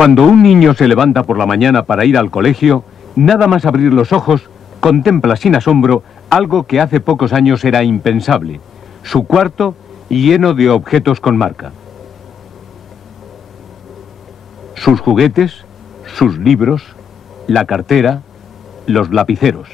Cuando un niño se levanta por la mañana para ir al colegio, nada más abrir los ojos, contempla sin asombro algo que hace pocos años era impensable, su cuarto lleno de objetos con marca. Sus juguetes, sus libros, la cartera, los lapiceros.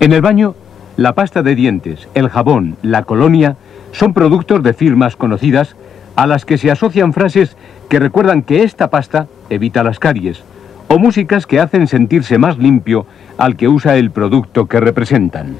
En el baño, la pasta de dientes, el jabón, la colonia son productos de firmas conocidas a las que se asocian frases que recuerdan que esta pasta evita las caries o músicas que hacen sentirse más limpio al que usa el producto que representan.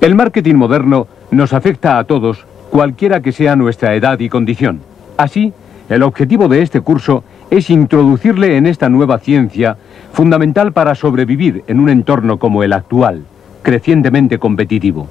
El marketing moderno nos afecta a todos, cualquiera que sea nuestra edad y condición. Así, el objetivo de este curso es introducirle en esta nueva ciencia fundamental para sobrevivir en un entorno como el actual, crecientemente competitivo.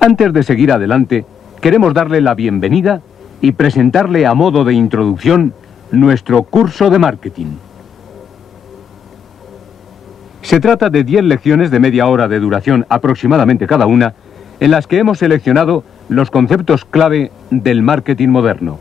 Antes de seguir adelante, queremos darle la bienvenida y presentarle a modo de introducción nuestro curso de marketing. Se trata de 10 lecciones de media hora de duración aproximadamente cada una, en las que hemos seleccionado los conceptos clave del marketing moderno.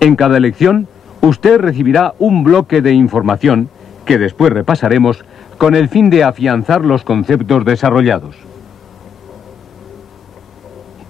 En cada lección, usted recibirá un bloque de información que después repasaremos con el fin de afianzar los conceptos desarrollados.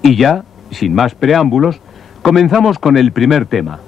Y ya, sin más preámbulos, comenzamos con el primer tema.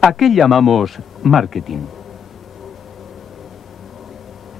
¿A qué llamamos marketing?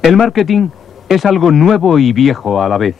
El marketing es algo nuevo y viejo a la vez.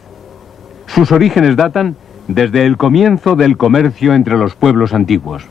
Sus orígenes datan desde el comienzo del comercio entre los pueblos antiguos.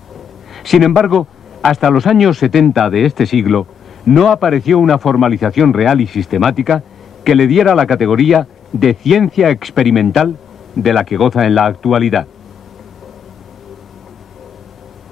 Sin embargo, hasta los años 70 de este siglo, no apareció una formalización real y sistemática que le diera la categoría de ciencia experimental de la que goza en la actualidad.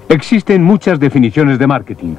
Existen muchas definiciones de marketing.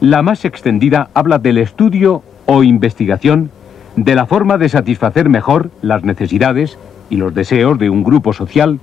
La más extendida habla del estudio o investigación de la forma de satisfacer mejor las necesidades y los deseos de un grupo social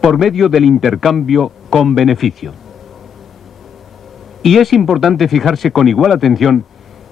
por medio del intercambio con beneficio. Y es importante fijarse con igual atención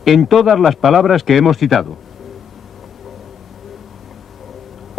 en todas las palabras que hemos citado.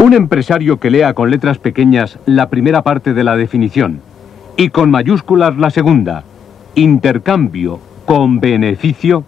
Un empresario que lea con letras pequeñas la primera parte de la definición y con mayúsculas la segunda, intercambio con beneficio,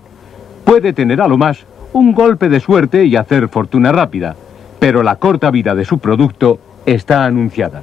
puede tener a lo más un golpe de suerte y hacer fortuna rápida, pero la corta vida de su producto está anunciada.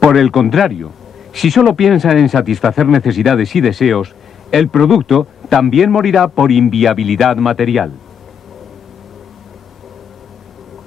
Por el contrario, si solo piensa en satisfacer necesidades y deseos, el producto también morirá por inviabilidad material.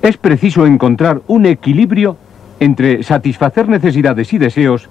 Es preciso encontrar un equilibrio entre satisfacer necesidades y deseos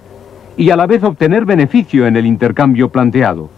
y a la vez obtener beneficio en el intercambio planteado,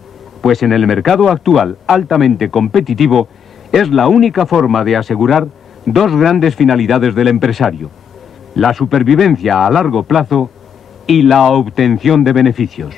pues en el mercado actual altamente competitivo es la única forma de asegurar dos grandes finalidades del empresario, la supervivencia a largo plazo y la obtención de beneficios.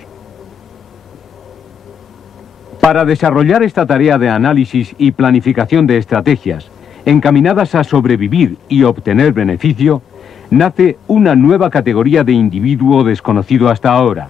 Para desarrollar esta tarea de análisis y planificación de estrategias encaminadas a sobrevivir y obtener beneficio, nace una nueva categoría de individuo desconocido hasta ahora,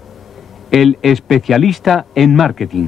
el especialista en marketing.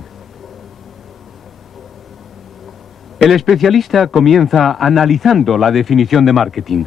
El especialista comienza analizando la definición de marketing.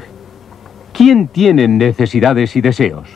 ¿Quién tiene necesidades y deseos?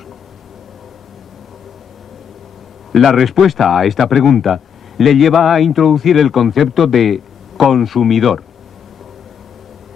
La respuesta a esta pregunta le lleva a introducir el concepto de consumidor.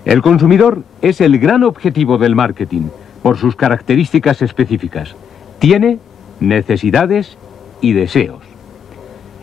El consumidor es el gran objetivo del marketing por sus características específicas. Tiene necesidades y deseos.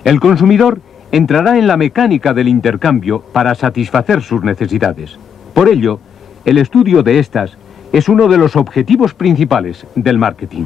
El consumidor entrará en la mecánica del intercambio para satisfacer sus necesidades. Por ello, el estudio de estas es uno de los objetivos principales del marketing.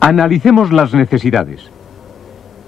Analicemos las necesidades.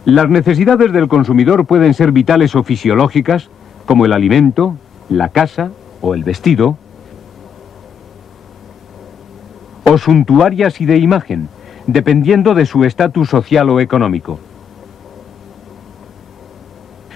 Las necesidades del consumidor pueden ser vitales o fisiológicas, como el alimento, la casa o el vestido, o suntuarias y de imagen, dependiendo de su estatus social o económico.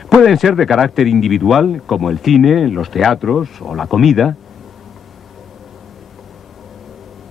Pueden ser de carácter individual, como el cine, los teatros o la comida,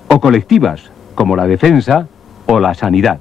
o colectivas, como la defensa o la sanidad.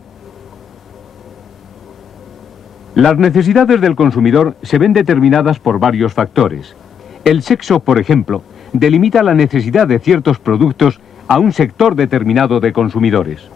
Las necesidades del consumidor se ven determinadas por varios factores. El sexo, por ejemplo, delimita la necesidad de ciertos productos a un sector determinado de consumidores.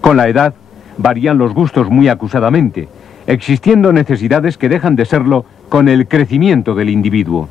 Con la edad varían los gustos muy acusadamente, existiendo necesidades que dejan de serlo con el crecimiento del individuo.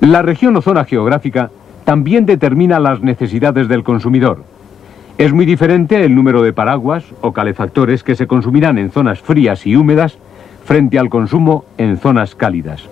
La región o zona geográfica también determina las necesidades del consumidor. Es muy diferente el número de paraguas o calefactores que se consumirán en zonas frías y húmedas frente al consumo en zonas cálidas.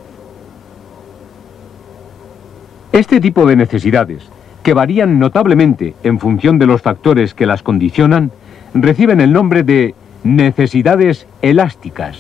Este tipo de necesidades, que varían notablemente en función de los factores que las condicionan, reciben el nombre de necesidades elásticas.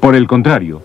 Por el contrario,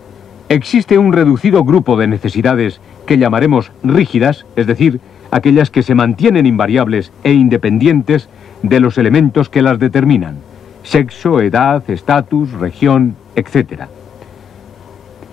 existe un reducido grupo de necesidades que llamaremos rígidas, es decir, aquellas que se mantienen invariables e independientes de los elementos que las determinan, sexo, edad, estatus, región, etc.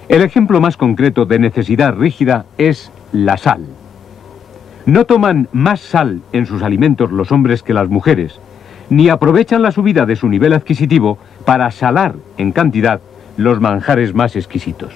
El ejemplo más concreto de necesidad rígida es la sal. No toman más sal en sus alimentos los hombres que las mujeres, ni aprovechan la subida de su nivel adquisitivo para salar en cantidad los manjares más exquisitos.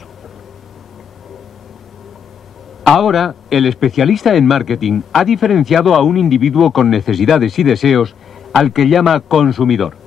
Ahora, el especialista en marketing ha diferenciado a un individuo con necesidades y deseos al que llama consumidor.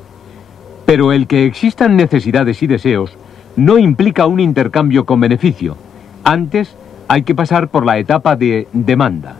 Pero el que existan necesidades y deseos no implica un intercambio con beneficio. Antes hay que pasar por la etapa de demanda.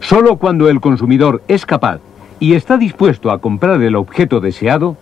Solo cuando el consumidor es capaz y está dispuesto a comprar el objeto deseado,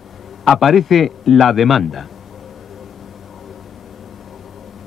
aparece la demanda.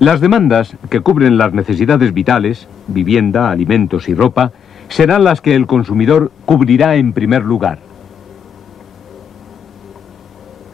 Las demandas que cubren las necesidades vitales, vivienda, alimentos y ropa, serán las que el consumidor cubrirá en primer lugar.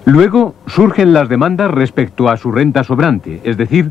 Luego surgen las demandas respecto a su renta sobrante, es decir,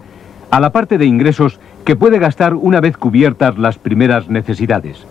a la parte de ingresos que puede gastar una vez cubiertas las primeras necesidades.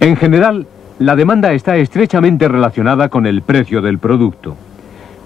En general, la demanda está estrechamente relacionada con el precio del producto.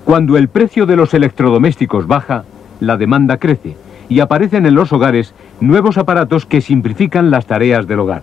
Cuando el precio de los electrodomésticos baja, la demanda crece y aparecen en los hogares nuevos aparatos que simplifican las tareas del hogar.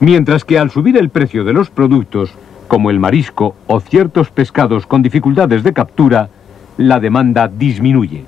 Mientras que al subir el precio de los productos, como el marisco o ciertos pescados con dificultades de captura, la demanda disminuye.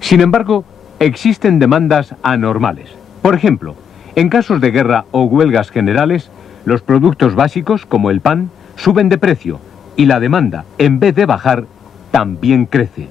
Sin embargo, existen demandas anormales. Por ejemplo, en casos de guerra o huelgas generales, los productos básicos, como el pan, suben de precio y la demanda, en vez de bajar, también crece.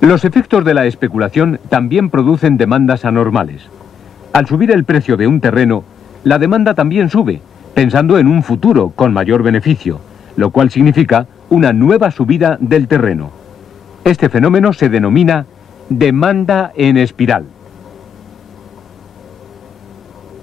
Los efectos de la especulación también producen demandas anormales. Al subir el precio de un terreno, la demanda también sube, pensando en un futuro con mayor beneficio, lo cual significa una nueva subida del terreno. Este fenómeno se denomina demanda en espiral.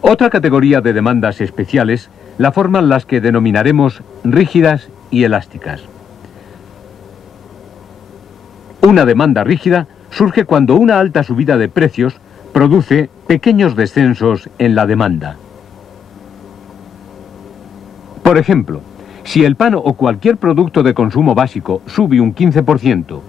Otra categoría de demandas especiales la forman las que denominaremos rígidas y elásticas. Una demanda rígida surge cuando una alta subida de precios produce pequeños descensos en la demanda. Por ejemplo, si el pan o cualquier producto de consumo básico sube un 15%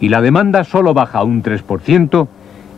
y la demanda solo baja un 3%,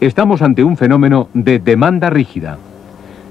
estamos ante un fenómeno de demanda rígida.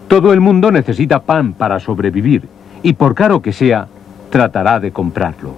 Todo el mundo necesita pan para sobrevivir y por caro que sea, tratará de comprarlo.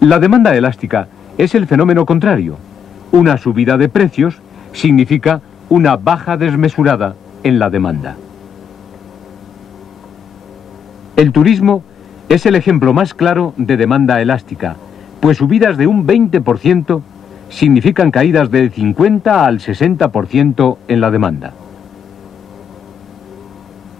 La demanda elástica es el fenómeno contrario. Una subida de precios significa una baja desmesurada en la demanda. El turismo es el ejemplo más claro de demanda elástica, pues subidas de un 20% significan caídas del 50 al 60% en la demanda.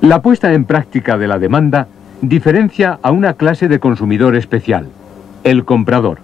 La puesta en práctica de la demanda diferencia a una clase de consumidor especial, el comprador.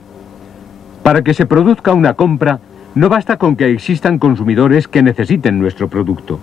Para que se produzca una compra, no basta con que existan consumidores que necesiten nuestro producto.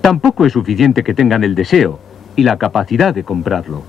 Tampoco es suficiente que tengan el deseo y la capacidad de comprarlo.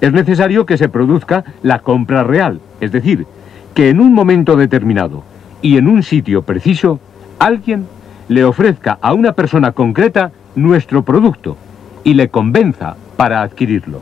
Es necesario que se produzca la compra real, es decir, que en un momento determinado y en un sitio preciso, alguien le ofrezca a una persona concreta nuestro producto y le convenza para adquirirlo.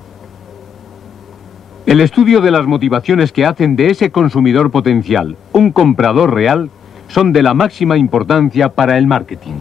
El estudio de las motivaciones que hacen de ese consumidor potencial un comprador real son de la máxima importancia para el marketing.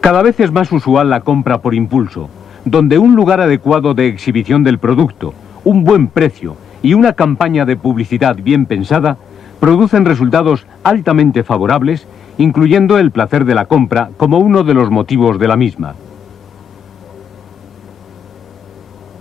Cada vez es más usual la compra por impulso, donde un lugar adecuado de exhibición del producto, un buen precio y una campaña de publicidad bien pensada producen resultados altamente favorables, incluyendo el placer de la compra como uno de los motivos de la misma.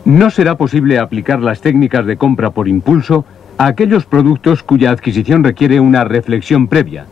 No será posible aplicar las técnicas de compra por impulso a aquellos productos cuya adquisición requiere una reflexión previa.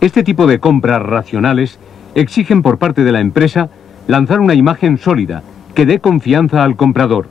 Este tipo de compras racionales exigen por parte de la empresa lanzar una imagen sólida que dé confianza al comprador,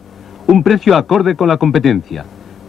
un precio acorde con la competencia,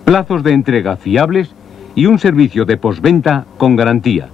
plazos de entrega fiables y un servicio de postventa con garantía.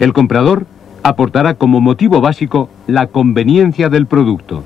El comprador aportará como motivo básico la conveniencia del producto.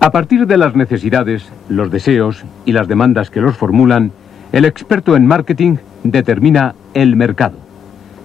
A partir de las necesidades, los deseos y las demandas que los formulan, el experto en marketing determina el mercado.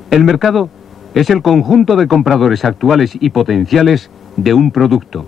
El mercado es el conjunto de compradores actuales y potenciales de un producto.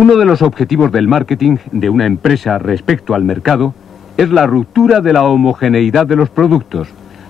Uno de los objetivos del marketing de una empresa respecto al mercado es la ruptura de la homogeneidad de los productos,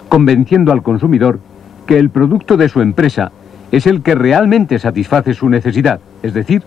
convenciendo al consumidor que el producto de su empresa es el que realmente satisface su necesidad, es decir,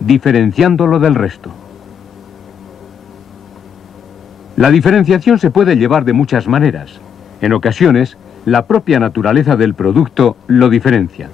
diferenciándolo del resto. La diferenciación se puede llevar de muchas maneras. En ocasiones, la propia naturaleza del producto lo diferencia.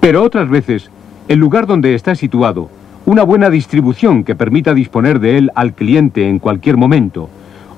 Pero otras veces, el lugar donde está situado, una buena distribución que permita disponer de él al cliente en cualquier momento,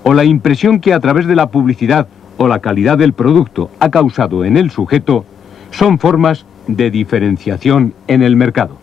o la impresión que a través de la publicidad o la calidad del producto ha causado en el sujeto son formas de diferenciación en el mercado.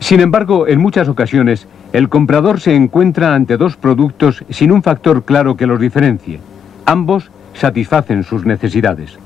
Sin embargo, en muchas ocasiones, el comprador se encuentra ante dos productos sin un factor claro que los diferencie. Ambos satisfacen sus necesidades.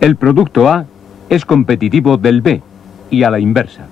El producto A es competitivo del B y a la inversa.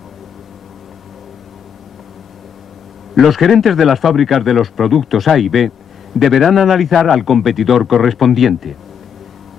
Los gerentes de las fábricas de los productos A y B deberán analizar al competidor correspondiente.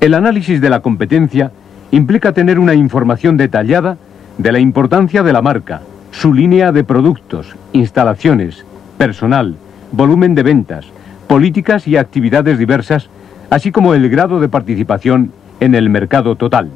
El análisis de la competencia implica tener una información detallada de la importancia de la marca, su línea de productos, instalaciones, personal, volumen de ventas, políticas y actividades diversas, así como el grado de participación en el mercado total.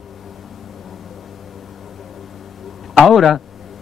Ahora,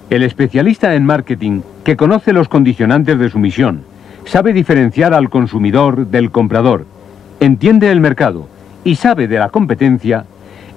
el especialista en marketing que conoce los condicionantes de su misión, sabe diferenciar al consumidor del comprador, entiende el mercado y sabe de la competencia,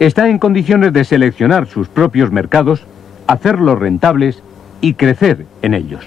está en condiciones de seleccionar sus propios mercados, hacerlos rentables y crecer en ellos.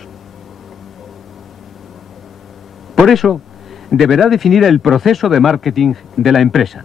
Por eso, deberá definir el proceso de marketing de la empresa.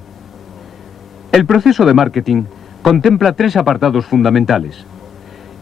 El proceso de marketing contempla tres apartados fundamentales.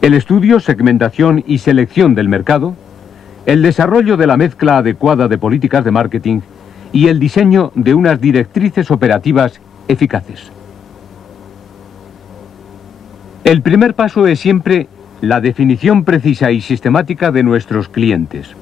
El estudio, segmentación y selección del mercado, el desarrollo de la mezcla adecuada de políticas de marketing y el diseño de unas directrices operativas eficaces. El primer paso es siempre la definición precisa y sistemática de nuestros clientes.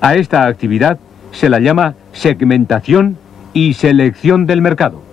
A esta actividad se la llama segmentación y selección del mercado.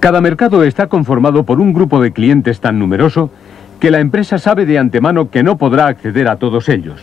Cada mercado está conformado por un grupo de clientes tan numeroso que la empresa sabe de antemano que no podrá acceder a todos ellos.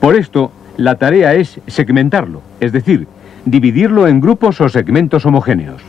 Por esto, la tarea es segmentarlo, es decir, dividirlo en grupos o segmentos homogéneos.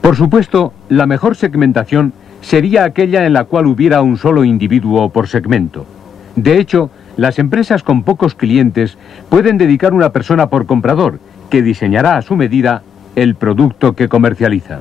Por supuesto, la mejor segmentación sería aquella en la cual hubiera un solo individuo por segmento. De hecho, las empresas con pocos clientes pueden dedicar una persona por comprador, que diseñará a su medida el producto que comercializa.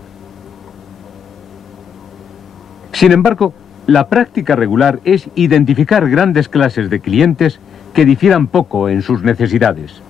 Sin embargo, la práctica regular es identificar grandes clases de clientes que difieran poco en sus necesidades.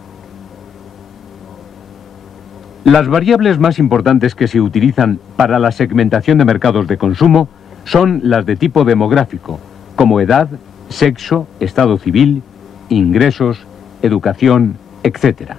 Las variables más importantes que se utilizan para la segmentación de mercados de consumo son las de tipo demográfico, como edad, sexo, estado civil, ingresos, educación, etc.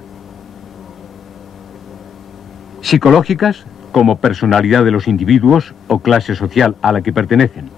Psicológicas, como personalidad de los individuos o clase social a la que pertenecen.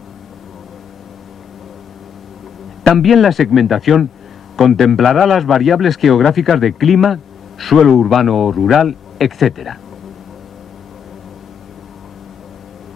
También la segmentación contemplará las variables geográficas de clima, suelo urbano o rural, etc.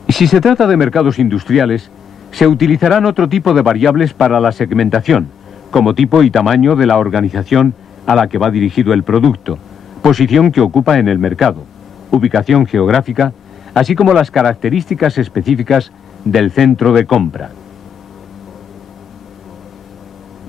Si se trata de mercados industriales, se utilizarán otro tipo de variables para la segmentación, como tipo y tamaño de la organización a la que va dirigido el producto, posición que ocupa en el mercado, ubicación geográfica, así como las características específicas del centro de compra.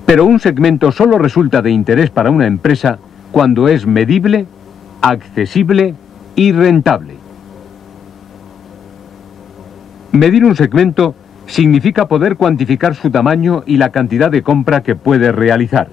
Pero un segmento solo resulta de interés para una empresa cuando es medible, accesible y rentable. Medir un segmento significa poder cuantificar su tamaño y la cantidad de compra que puede realizar.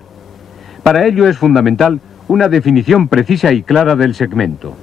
Para ello es fundamental una definición precisa y clara del segmento.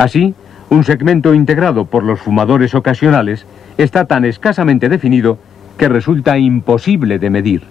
Así, un segmento integrado por los fumadores ocasionales está tan escasamente definido que resulta imposible de medir.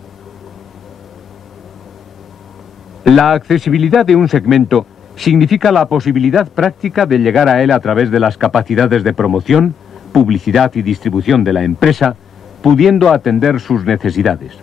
La accesibilidad de un segmento significa la posibilidad práctica de llegar a él a través de las capacidades de promoción, publicidad y distribución de la empresa, pudiendo atender sus necesidades.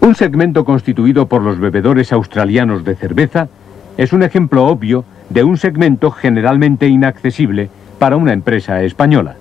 Un segmento constituido por los bebedores australianos de cerveza es un ejemplo obvio de un segmento generalmente inaccesible para una empresa española.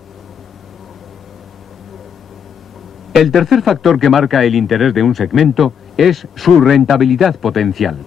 El tercer factor que marca el interés de un segmento es su rentabilidad potencial.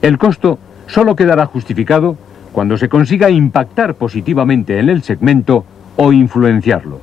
El costo solo quedará justificado cuando se consiga impactar positivamente en el segmento o influenciarlo.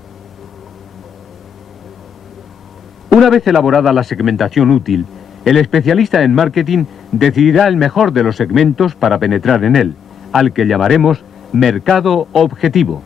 Una vez elaborada la segmentación útil, el especialista en marketing decidirá el mejor de los segmentos para penetrar en él, al que llamaremos mercado objetivo.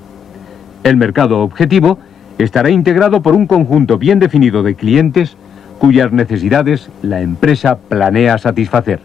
El mercado objetivo estará integrado por un conjunto bien definido de clientes cuyas necesidades la empresa planea satisfacer.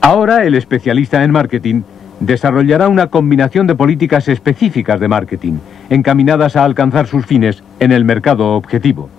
Ahora el especialista en marketing desarrollará una combinación de políticas específicas de marketing, encaminadas a alcanzar sus fines en el mercado objetivo.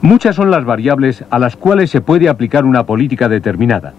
Muchas son las variables a las cuales se puede aplicar una política determinada,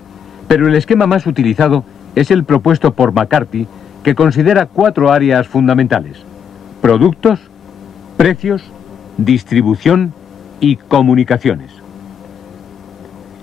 pero el esquema más utilizado es el propuesto por McCarthy, que considera cuatro áreas fundamentales. Productos, precios, distribución y comunicaciones.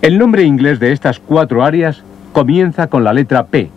El nombre inglés de estas cuatro áreas comienza con la letra P.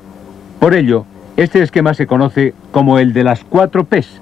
Por ello, este esquema se conoce como el de las cuatro Ps.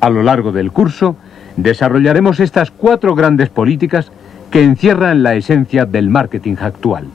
A lo largo del curso, desarrollaremos estas cuatro grandes políticas que encierran la esencia del marketing actual.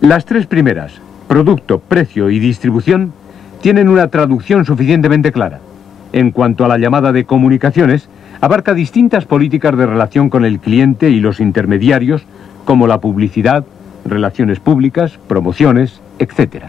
Las tres primeras, producto, precio y distribución, tienen una traducción suficientemente clara. En cuanto a la llamada de comunicaciones, abarca distintas políticas de relación con el cliente y los intermediarios como la publicidad, relaciones públicas, promociones, etc.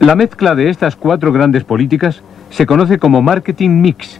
La mezcla de estas cuatro grandes políticas se conoce como marketing mix,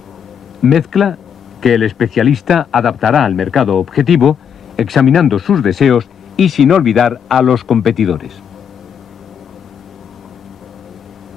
mezcla que el especialista adaptará al mercado objetivo, examinando sus deseos y sin olvidar a los competidores.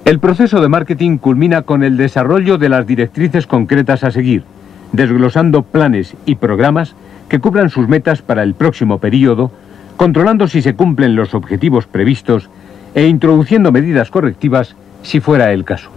El proceso de marketing culmina con el desarrollo de las directrices concretas a seguir, desglosando planes y programas que cubran sus metas para el próximo periodo, controlando si se cumplen los objetivos previstos e introduciendo medidas correctivas si fuera el caso.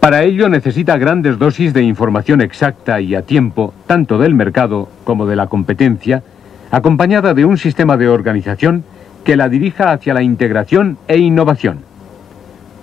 Para ello necesita grandes dosis de información exacta y a tiempo, tanto del mercado como de la competencia, acompañada de un sistema de organización que la dirija hacia la integración e innovación.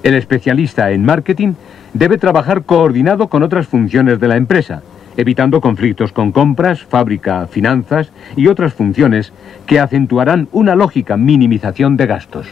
El especialista en marketing debe trabajar coordinado con otras funciones de la empresa, evitando conflictos con compras, fábrica, finanzas y otras funciones que acentuarán una lógica minimización de gastos.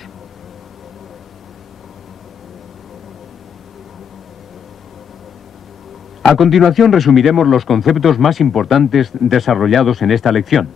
A continuación resumiremos los conceptos más importantes desarrollados en esta lección.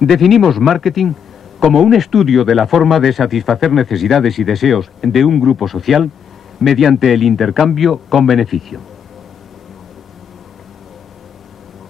Definimos marketing como un estudio de la forma de satisfacer necesidades y deseos de un grupo social mediante el intercambio con beneficio.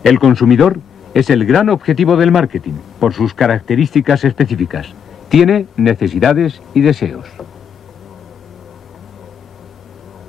El consumidor es el gran objetivo del marketing por sus características específicas. Tiene necesidades y deseos.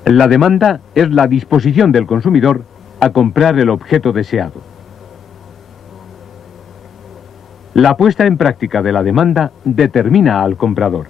La demanda es la disposición del consumidor a comprar el objeto deseado. La puesta en práctica de la demanda determina al comprador.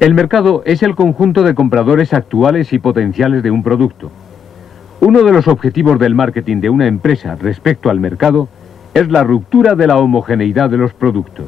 El mercado es el conjunto de compradores actuales y potenciales de un producto. Uno de los objetivos del marketing de una empresa respecto al mercado es la ruptura de la homogeneidad de los productos.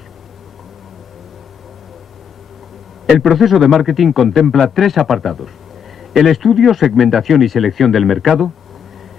El proceso de marketing contempla tres apartados. El estudio, segmentación y selección del mercado,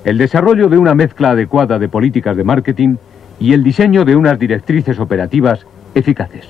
el desarrollo de una mezcla adecuada de políticas de marketing y el diseño de unas directrices operativas eficaces.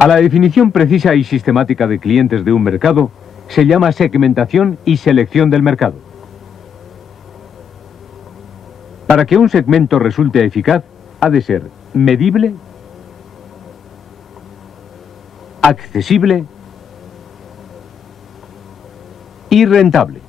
A la definición precisa y sistemática de clientes de un mercado se llama segmentación y selección del mercado. Para que un segmento resulte eficaz, ha de ser medible, accesible y rentable.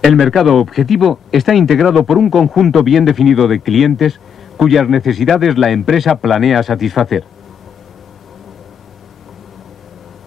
El mercado objetivo está integrado por un conjunto bien definido de clientes cuyas necesidades la empresa planea satisfacer.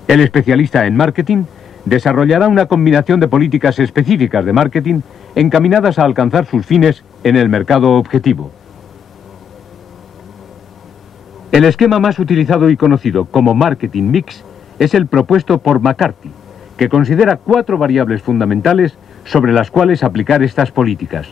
El especialista en marketing desarrollará una combinación de políticas específicas de marketing encaminadas a alcanzar sus fines en el mercado objetivo. El esquema más utilizado y conocido como marketing mix es el propuesto por McCarthy, que considera cuatro variables fundamentales sobre las cuales aplicar estas políticas.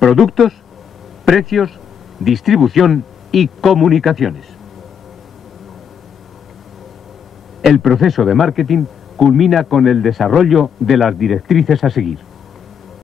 Productos, precios, distribución y comunicaciones. El proceso de marketing culmina con el desarrollo de las directrices a seguir.